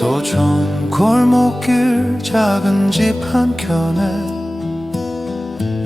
소촌 골목길 작은 집 한켠에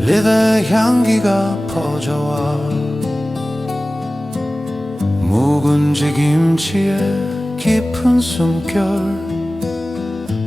리베 향기가 퍼져와 묵은지 김치의 깊은 숨결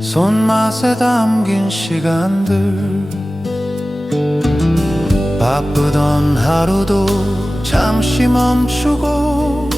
손맛에 담긴 시간들. 바쁘던 하루도 잠시 멈추고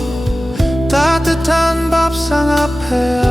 따뜻한 밥상 앞에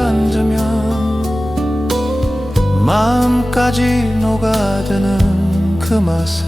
마음까지 녹아드는 그 맛에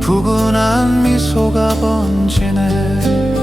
푸근한 미소가 번지네.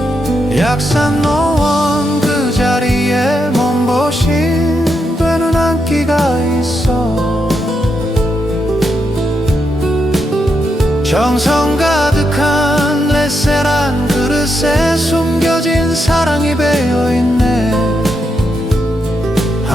약산 노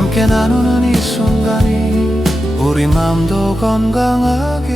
함께 나누는 이 순간이 우리 맘도 건강하게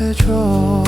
해줘.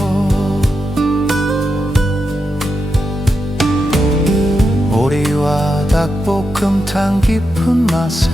오리와 닭볶음탕 깊은 맛에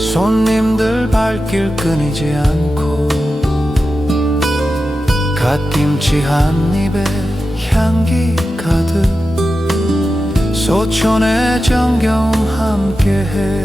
손님들 발길 끊이지 않고 갓김치 한 입에 향기 소촌의 정겨움 함께해.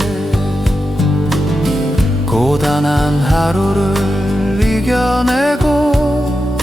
고단한 하루를 이겨내고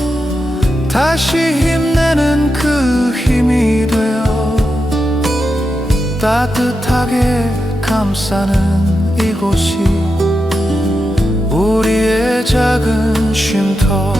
다시 힘내는 그 힘이 되어 따뜻하게 감싸는 이곳이 우리의 작은 쉼터.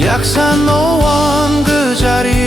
약산 노원 그 자리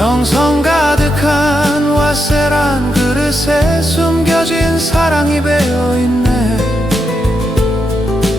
정성 가득한 와세란 그릇에 숨겨진 사랑이 배어있네.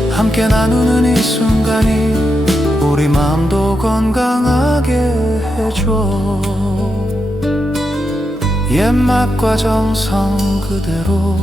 함께 나누는 이 순간이 우리 마음도 건강하게 해줘. 옛맛과 정성 그대로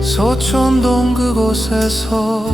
소촌동 그곳에서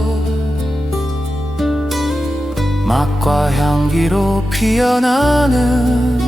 맛과 향기로 피어나는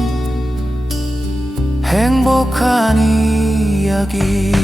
행복한 이야기.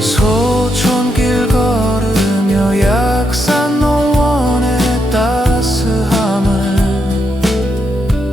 소촌길 걸으며 약산 농원의 따스함을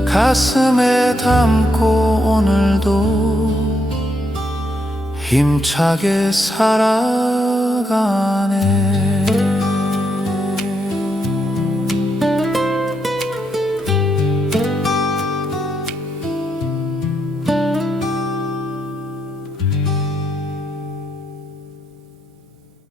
가슴에 담고 오늘도 힘차게 살아가네